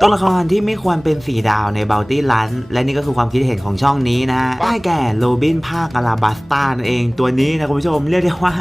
ตัวละครที่ไม่ควรเป็นสีดาวใน Bounty Run และนี่ก็คือความคิดเห็นของช่องนี้นะฮะได้แก่โรบินภาคอาราบัสตานั่นเองตัวนี้นะคุณผู้ชมเรียกได้ว่า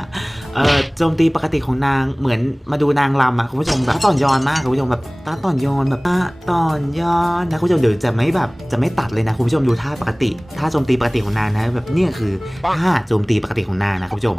เออโจมตีปกติของนางเหมือนมาดูนางรำอะคุณผู้ชมแบบตาต่อนยอนมากคุณผู้ชมแบบตาต่อนยอนแบบตาต่อนยอนนะคุณผู้ชมเดี๋ยวจะไม่แบบจะไม่ตัดเลยนะคุณผู้ชมดูท่าปกติท่าโจมตีปกติของนางนะแบบเนี่ยคือท่าโจมตีปกติของนางนะคุณผู้ชม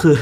คือ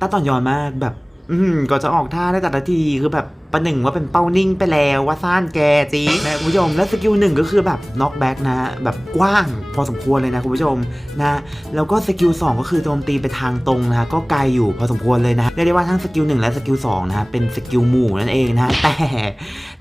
ตาต่อนยอนมากแบบ อืมก็จะออกท่าได้แต่ละทีคือแบบ ประหนึ่งว่าเป็นเป้านิ่งไปแล้วว่าซ่านแกจีนะคุณผู้ชมและสกิลหนึ่งก็คือแบบน็อกแบ็กนะแบบกว้างพอสมควรเลยนะคุณผู้ชมนะแล้วก็สกิล2ก็คือโจมตีไปทางตรงนะก็ไกลอยู่พอสมควรเลยนะเรียกได้ว่าทั้งสกิล1และสกิล2นะฮะเป็นสกิลหมู่นั่นเองนะแต่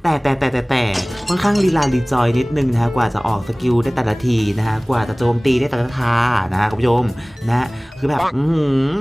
แต่แต่แต่แต่แต่ค่อนข้างลีลาลีจอยนิดนึงนะกว่าจะออกสกิลได้แต่ละทีนะฮะกว่าจะโจมตีได้แต่ละท่านะฮะคุณผู้ชมนะคือแบบ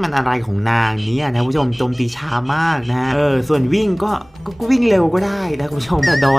มันอะไรของนางเนี่ยนะคุณผู้ชมโจมตีช้ามากนะเออส่วนวิ่งก็ก็ก็วิ่งเร็วก็ได้นะคุณผู้ชมแต่ดอท